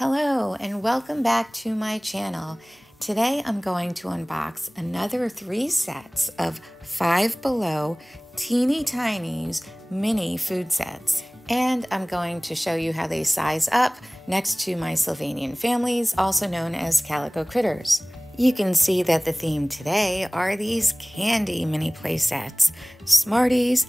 Hello and welcome back to my channel. Today I'm going to unbox another three sets of Five Below Teeny Tinies mini food sets. And I'm going to show you how they size up next to my Sylvanian families, also known as Calico Critters. You can see that the theme today are these candy mini play sets, Smarties,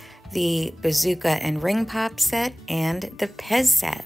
the Bazooka and Ring Pop set, and the Pez set.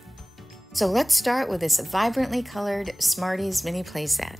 So let's start with this vibrantly colored Smarties mini playset.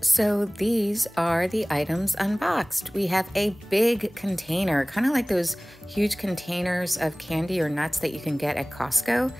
So these are the items unboxed. We have a big container, kind of like those huge containers of candy or nuts that you can get at Costco.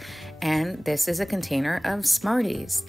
And this is a container of Smarties.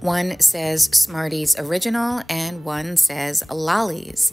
One says Smarties Original and one says Lollies.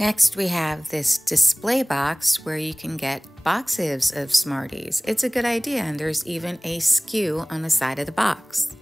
Next, we have this display box where you can get boxes of Smarties. It's a good idea, and there's even a SKU on the side of the box.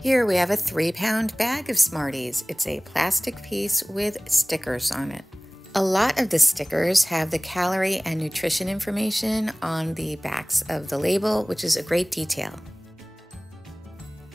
Here we have a three pound bag of Smarties. It's a plastic piece with stickers on it. A lot of the stickers have the calorie and nutrition information on the backs of the label, which is a great detail.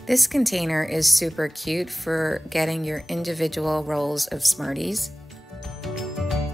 This container is super cute for getting your individual rolls of Smarties.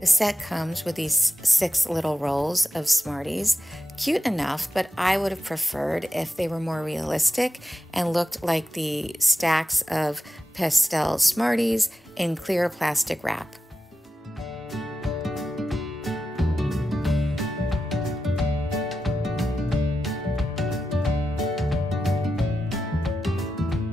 The set comes with these six little rolls of Smarties. Cute enough, but I would have preferred if they were more realistic and looked like the stacks of pastel Smarties in clear plastic wrap.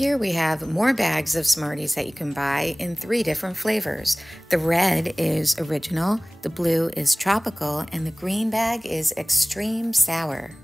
Here we have more bags of Smarties that you can buy in three different flavors. The red is original, the blue is tropical, and the green bag is extreme sour.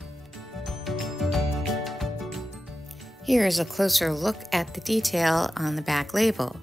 Here's a closer look at the detail on the back label.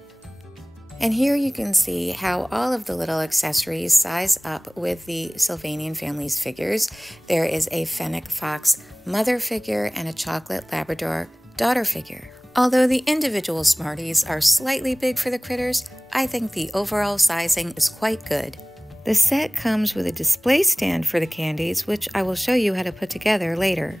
And here you can see how all of the little accessories size up with the Sylvanian family's figures. There is a Fennec Fox mother figure and a chocolate Labrador daughter figure. Although the individual Smarties are slightly big for the critters, I think the overall sizing is quite good. The set comes with a display stand for the candies, which I will show you how to put together later.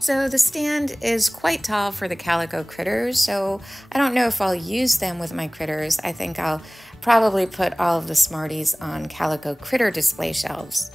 So the stand is quite tall for the calico critters, so I don't know if I'll use them with my critters. I think I'll probably put all of the Smarties on calico critter display shelves.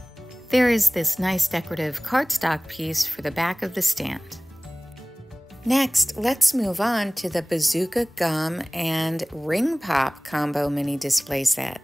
There is this nice decorative cardstock piece for the back of the stand. Next, let's move on to the Bazooka Gum and Ring Pop combo mini display set.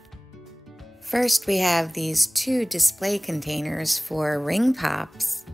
First, we have these two display containers for ring pops.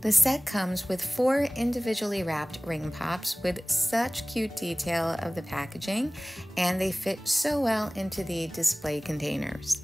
The set comes with four individually wrapped ring pops with such cute detail of the packaging, and they fit so well into the display containers.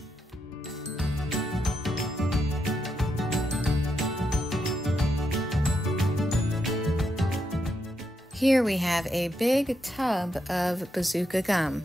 Here we have a big tub of Bazooka gum.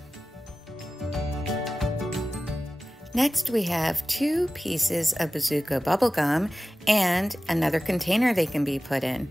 Next we have two pieces of Bazooka bubble gum and another container they can be put in.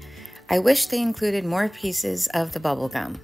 I wish they included more pieces of the bubble gum.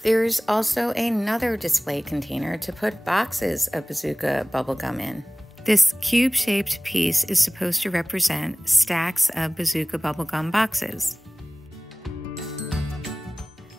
There's also another display container to put boxes of Bazooka bubblegum in. This cube-shaped piece is supposed to represent stacks of Bazooka bubblegum boxes.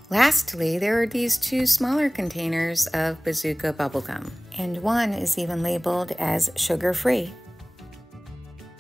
Lastly, there are these two smaller containers of Bazooka bubblegum, and one is even labeled as sugar-free.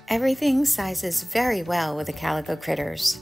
Everything sizes very well with the Calico Critters.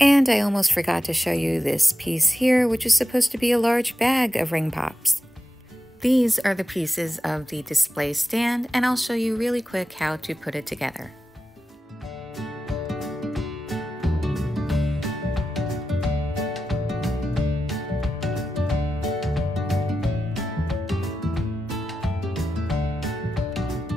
And I almost forgot to show you this piece here, which is supposed to be a large bag of ring pops. These are the pieces of the display stand and I'll show you really quick how to put it together.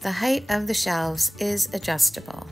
The height of the shelves is adjustable.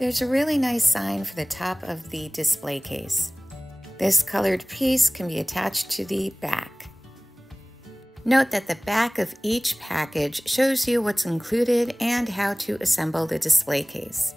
There's a really nice sign for the top of the display case. This colored piece can be attached to the back. Note that the back of each package shows you what's included and how to assemble the display case.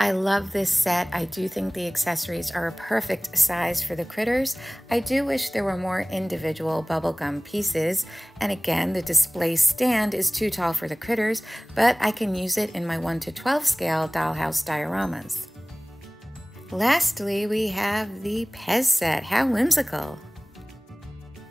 I love this set. I do think the accessories are a perfect size for the critters. I do wish there were more individual bubblegum pieces. And again, the display stand is too tall for the critters, but I can use it in my 1 to 12 scale dollhouse dioramas. Lastly, we have the Pez set. How whimsical!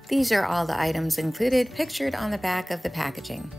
These are all the items included pictured on the back of the packaging.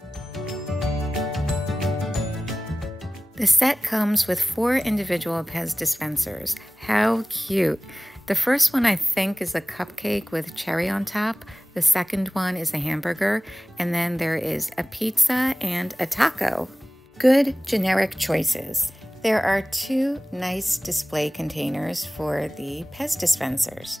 The set comes with four individual Pez dispensers. How cute! The first one I think is a cupcake with cherry on top. The second one is a hamburger. And then there is a pizza and a taco. Good generic choices. There are two nice display containers for the Pez dispensers.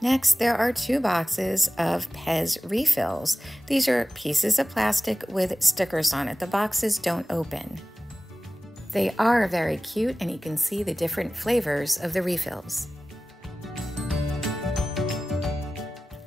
Next, there are two boxes of Pez refills. These are pieces of plastic with stickers on it. The boxes don't open. They are very cute and you can see the different flavors of the refills.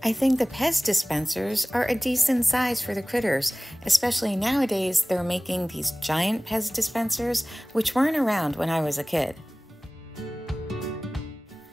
I think the Pez dispensers are a decent size for the critters, especially nowadays they're making these giant Pez dispensers, which weren't around when I was a kid.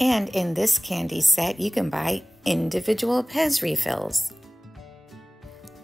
And in this candy set, you can buy individual Pez refills.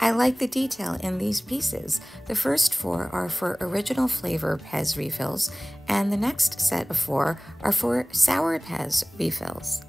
I like the detail in these pieces. The first four are for original flavor Pez refills, and the next set of four are for sour Pez refills.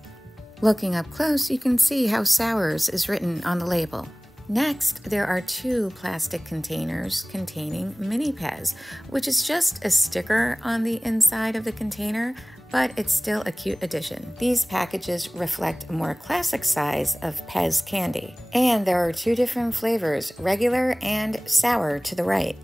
Looking up close, you can see how sours is written on the label. Next, there are two plastic containers containing Mini Pez, which is just a sticker on the inside of the container but it's still a cute addition. These packages reflect a more classic size of Pez candy. And there are two different flavors, regular and sour to the right.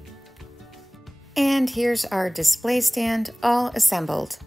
And here's our display stand all assembled.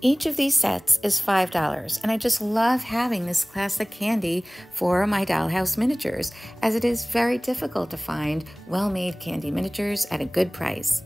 Each of these sets is $5, and I just love having this classic candy for my dollhouse miniatures, as it is very difficult to find well made candy miniatures at a good price.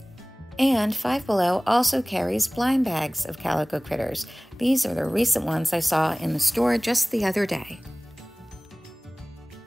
And Five Below also carries blind bags of calico critters. These are the recent ones I saw in the store just the other day.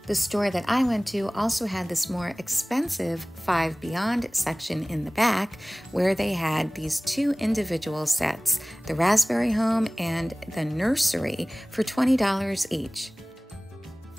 The store that I went to also had this more expensive Five Beyond section in the back where they had these two individual sets, the Raspberry Home and the Nursery, for $20 each.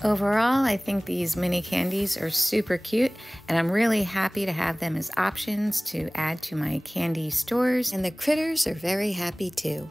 Overall, I think these mini candies are super cute and I'm really happy to have them as options to add to my candy stores and the critters are very happy too.